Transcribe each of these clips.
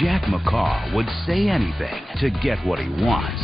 Jack McCall would say anything to get what he wants.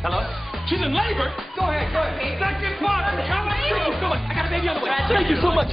Hello? She's in labor? Go ahead, go ahead. Second part, coming Thank you so much. I got a baby on the way. Thank you so much.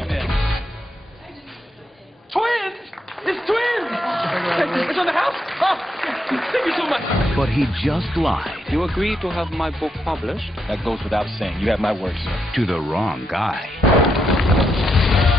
Twins! It's twins! It's on the house? Oh, thank you so much. But he just lied You agree to have my book published? That goes without saying. You have my word, sir. to the wrong guy.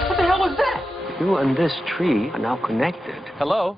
What the hell was that? You and this tree are now connected. Hello?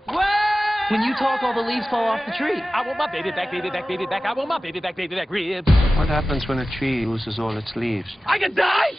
When you talk, all the leaves fall off the tree. I want my baby back, baby back, baby back. I want my baby back, baby back, ribs. What happens when a tree loses all its leaves? I could die?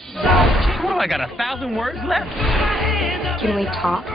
What do I got, a thousand words left? Can we talk?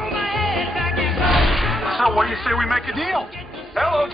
So what do you say we make a deal? Hello,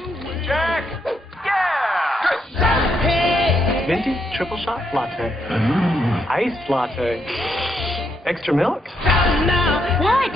Jack. Yeah. Good. Venti, triple shot latte. Iced latte. Extra milk?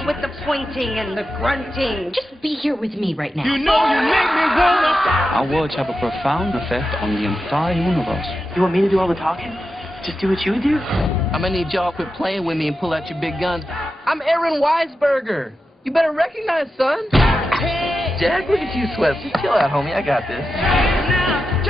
with the pointing and the grunting. Just be here with me right now. You know you make me wanna... Our words have a profound effect on the entire universe. You want me to do all the talking? Just do what you do? I'm gonna need y'all quit playing with me and pull out your big guns. I'm Aaron Wiseberger. You better recognize, son. Jack, look at you, Swiss. Just chill out, homie. I got this.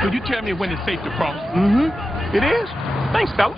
Could you tell me when it's safe to cross? Mm-hmm. It is? Thanks, fella.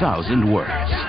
5,000 words.